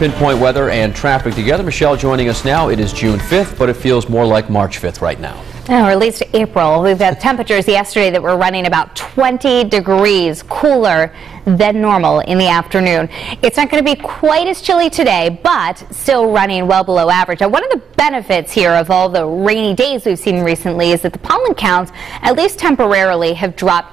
Pinpoint weather and traffic together. Michelle joining us now. It is June 5th, but it feels more like March 5th right now. Oh, or at least April. We've had temperatures yesterday that were running about 20 degrees cooler than normal in the afternoon. It's not going to be quite as chilly today, but still running well below average. Now, one of the benefits here of all the rainy days we've seen recently is that the pollen counts, at least temporarily, have dropped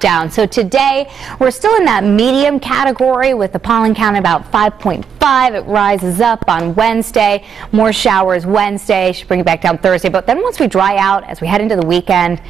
down. So today, we're still in that medium category with the pollen count about 5.5. It rises up on Wednesday. More showers Wednesday. Should bring it back down Thursday. But then once we dry out, as we head into the weekend,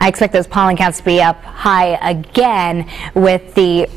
I expect those pollen counts to be up high again with the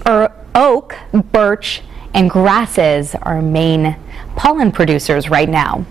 oak, birch, and grasses are main pollen producers right now.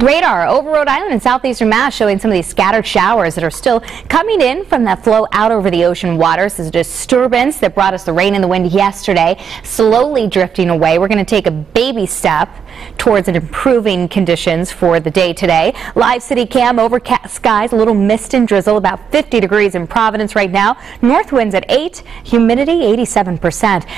Radar over Rhode Island and southeastern Mass showing some of these scattered showers that are still coming in from that flow out over the ocean waters. This is a disturbance that brought us the rain and the wind yesterday, slowly drifting away. We're going to take a baby step towards an improving conditions for the day today. Live city cam overcast skies, a little mist and drizzle, about 50 degrees in Providence right now. North winds at 8, humidity 87%.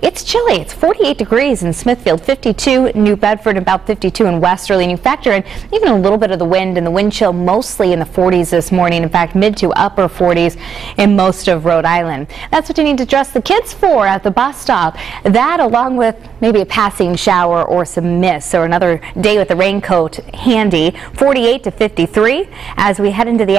It's chilly. It's 48 degrees in Smithfield, 52 New Bedford, about 52 in Westerly. And you factor in even a little bit of the wind and the wind chill mostly in the 40s this morning. In fact, mid to upper 40s in most of Rhode Island. That's what you need to dress the kids for at the bus stop. That along with maybe a passing shower or some mist or another day with the raincoat handy. 48 to 53 as we head into the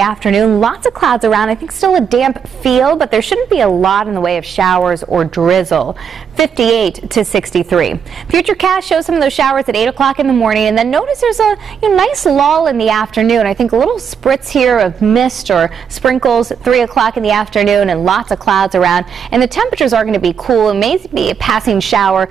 afternoon. Lots of clouds around. I think still a damp feel, but there shouldn't be a lot in the way of showers or drizzle. 58 to 63. Futurecast shows some of those showers at 8 o'clock in the morning, and then notice there's a you know, nice lull in the afternoon. I think a little spritz here of mist or sprinkles 3 o'clock in the afternoon and lots of clouds around. And the temperatures are going to be cool and maybe a passing shower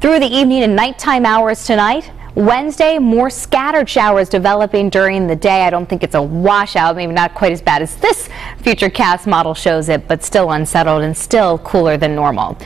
through the evening and nighttime hours tonight. Wednesday, more scattered showers developing during the day. I don't think it's a washout, maybe not quite as bad as this Futurecast model shows it, but still unsettled and still cooler than normal.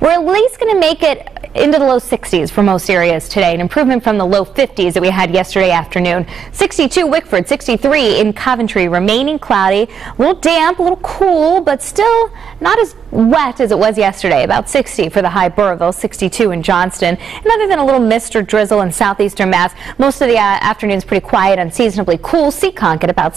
We're at least going to make it into the low 60s for most areas today, an improvement from the low 50s that we had yesterday afternoon. 62 Wickford, 63 in Coventry, remaining cloudy, a little damp, a little cool, but still not as wet as it was yesterday. About 60 for the high Burrillville, 62 in Johnston. And other than a little mist or drizzle in southeastern Mass, most of the uh, afternoon is pretty quiet, unseasonably cool. Seekonk at about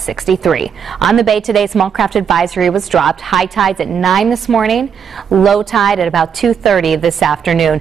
63. On the bay today, small craft advisory was dropped. High tides at 9 this morning, low tide at about 2.30 this afternoon.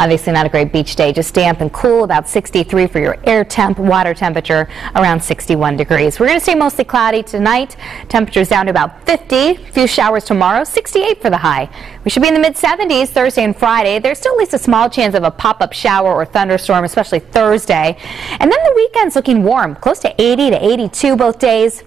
Obviously not a great beach day, just damp and cool, about 63 for your air temp, water temperature around 61 degrees. We're going to stay mostly cloudy tonight. Temperatures down to about 50. A few showers tomorrow, 68 for the high. We should be in the mid 70s Thursday and Friday. There's still at least a small chance of a pop-up shower or thunderstorm, especially Thursday. And then the weekend's looking warm, close to 80 to 82 both days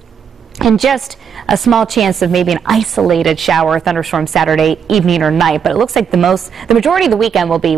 and just a small chance of maybe an isolated shower or thunderstorm Saturday evening or night. But it looks like the most, the majority of the weekend will be